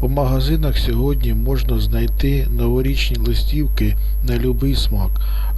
У магазинах сьогодні можна знайти новорічні листівки на любий смак,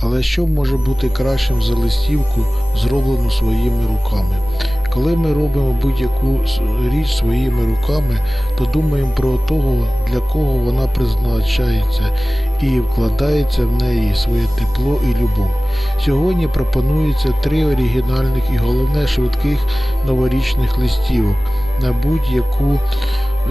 але що може бути кращим за листівку, зроблену своїми руками? Коли ми робимо будь-яку річ своїми руками, то думаємо про того, для кого вона призначається, і вкладається в неї своє тепло і любов. Сьогодні пропонується три оригінальних і головне швидких новорічних листівок на будь-яку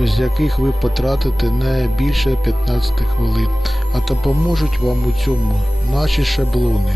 з яких ви потратите не більше 15 хвилин, а допоможуть вам у цьому наші шаблони.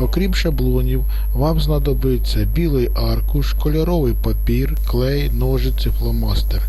Окрім шаблонів, вам знадобиться білий аркуш, кольоровий папір, клей, ножиці, фломастер.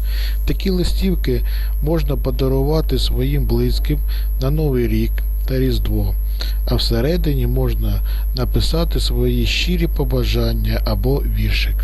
Такі листівки можна подарувати своїм близьким на Новий рік та Різдво. А всередині можна написати свої щирі побажання або віршик.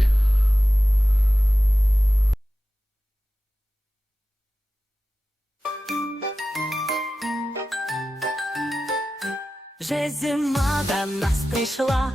Вже зима до нас прийшла,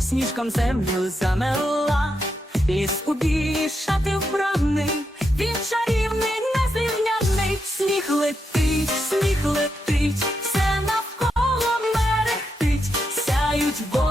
сніжком землю замела, ліс убішати вбраний, він чарівний, незрівняний, сніг летить, сніг летить, все навколо мерехтить, сяють вогники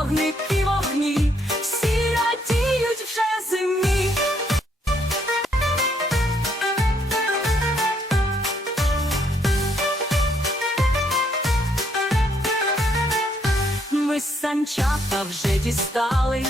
Ми санчата вже дістали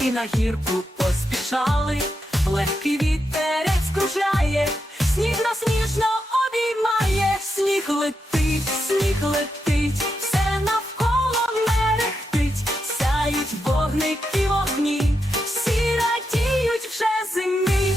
і на гірку поспішали. Легкий вітерець кружляє, сніг нас ніжно обіймає, сніг летить, сніг летить, все навколо мерехтить, сяють вогники вогні, всі радіють вже зимі.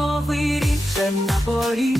Новий рік вже на поріг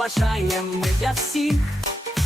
побажаємо ми для всіх.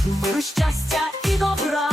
Миру, щастя і добра.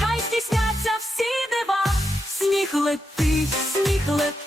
Хай здійсняться всі дива, сніг летить, сніг летить,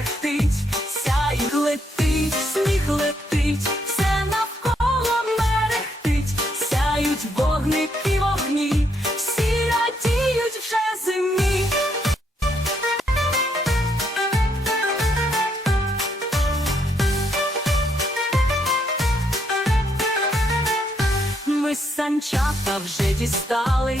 Санчата вже дістали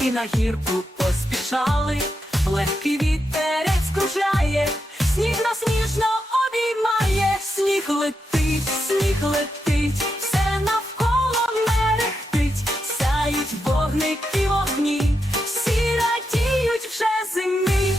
і на гірку поспішали. Легкий вітерець кружляє, сніг нас ніжно обіймає, сніг летить, сніг летить, все навколо мерехтить, сяють вогники вогні, всі радіють вже зимі.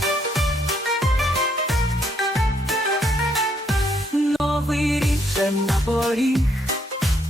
Новий рік вже на поріг,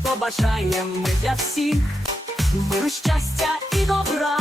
побажаємо для всіх миру щастя і добра,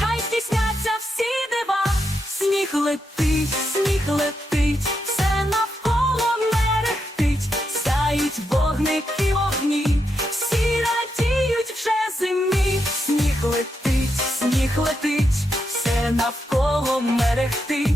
хай здійсняться всі дива, сніг летить, сніг летить, все навколо мерехтить, сяють вогники вогні, всі радіють вже зимі, сніг летить, сніг летить, все навколо мерехтить.